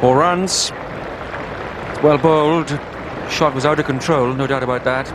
Four runs. Well bowled. Shot was out of control, no doubt about that.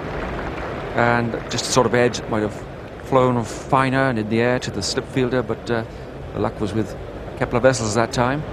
And just a sort of edge might have flown finer and in the air to the slip fielder, but uh, the luck was with Kepler Wessels that time.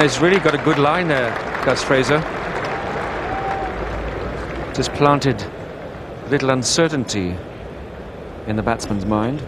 He's really got a good line there, Gus Fraser. Just planted a little uncertainty in the batsman's mind.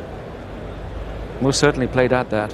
Most certainly played at that.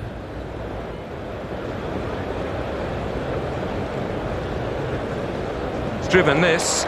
He's driven this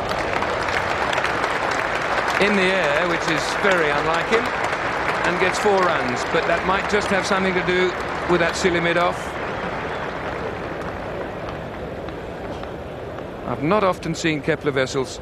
in the air, which is very unlike him, and gets four runs. But that might just have something to do with that silly mid-off. I've not often seen Kepler Wessels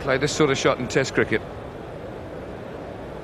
play this sort of shot in Test cricket.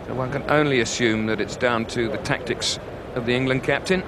So one can only assume that it's down to the tactics of the England captain.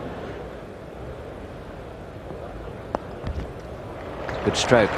Good stroke.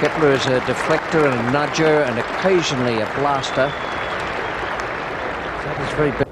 Kepler is a deflector and a nudger and occasionally a blaster. That is very big.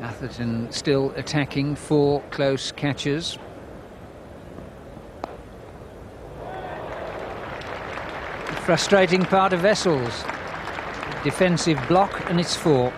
Atherton still attacking for close catches. Frustrating part of Wessels. Defensive block and it's four.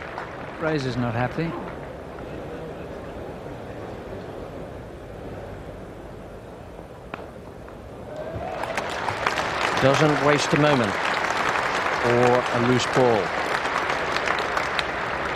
Fraser's not happy. Doesn't waste a moment or a loose ball.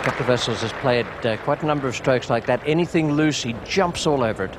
Kepler Wessels has played uh, quite a number of strokes like that. Anything loose, he jumps all over it.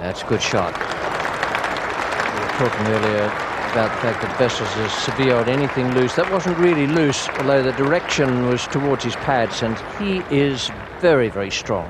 That's a good shot talking earlier about the fact that Wessels is severe on anything loose. That wasn't really loose, although the direction was towards his pads, and he is very, very strong.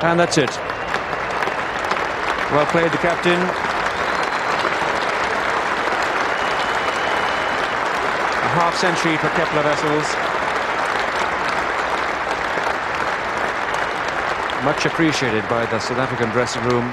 And that's it. Well played, the captain. A half century for Kepler Wessels. Much appreciated by the South African dressing room.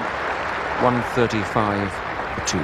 135 2.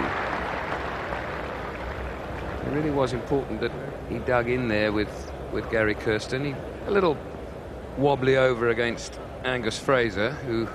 It really was important that he dug in there with, with Gary Kirsten. He a little wobbly over against Angus Fraser, who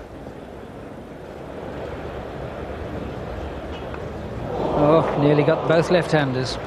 Oh, nearly got both left-handers.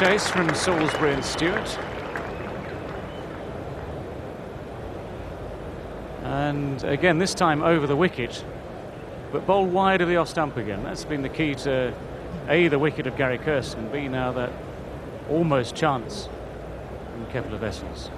Chase from Salisbury and Stewart. And again, this time over the wicket, but bowled wide of the off stump again. That's been the key to A, the wicket of Gary Kirsten, B, now that almost chance from Kepler Wessels.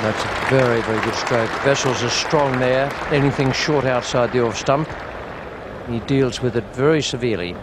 That's a very, very good stroke. Wessels is strong there. Anything short outside the off stump, he deals with it very severely.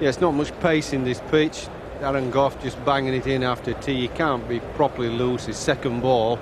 Yeah, it's not much pace in this pitch. Darren Gough just banging it in after tea. He can't be properly loose. His second ball.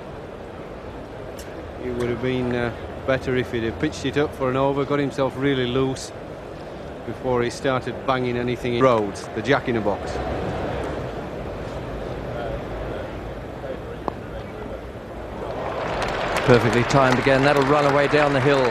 It would have been uh, better if he'd have pitched it up for an over, got himself really loose before he started banging anything in. Rhodes, the jack in the box. Perfectly timed again. That'll run away down the hill.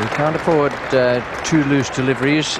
We can't afford uh, two loose deliveries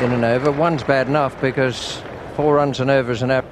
in and over. One's bad enough because four runs and overs and out.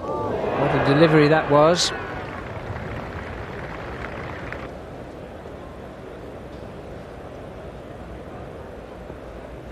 What a delivery that was.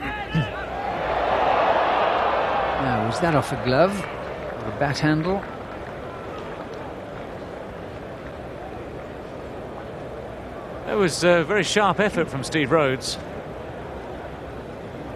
now, was that off a glove? Bat handle. That was a very sharp effort from Steve Rhodes.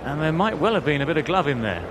And there might well have been a bit of glove in there.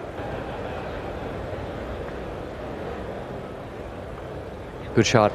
Good shot.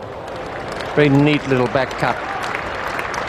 Very neat little back cut.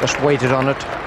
Just waited on it.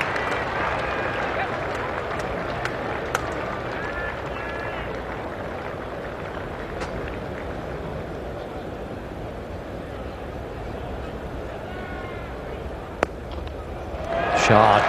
Shot.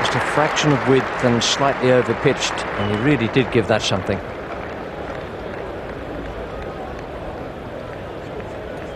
Just a fraction of width and slightly over pitched, and he really did give that something.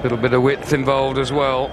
Little bit of width involved as well.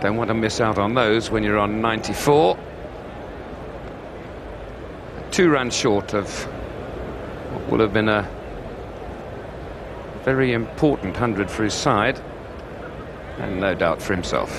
Don't want to miss out on those when you're on 94. Two runs short of what would have been a very important hundred for his side, and no doubt for himself.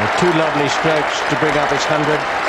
With two lovely strokes to bring up his 100.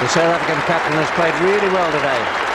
The South African captain has played really well today.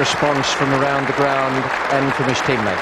Response from around the ground and from his teammates.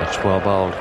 That's well bowled.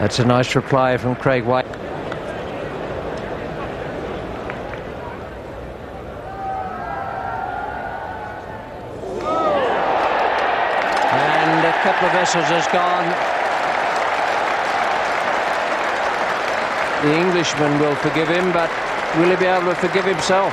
That's a nice reply from Craig White. And a Kepler Wessels has gone. The Englishman will forgive him, but will he be able to forgive himself?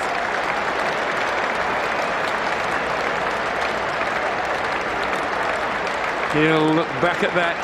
He'll look back at that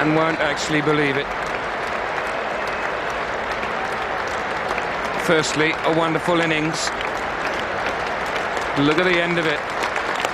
and won't actually believe it. Firstly, a wonderful innings. Look at the end of it.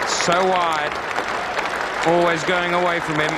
So wide. Always going away from him.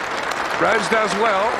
Rhodes does well.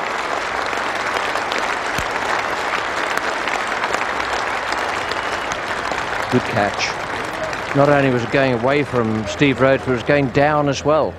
Good catch. Not only was it going away from Steve Rhodes, but it was going down as well.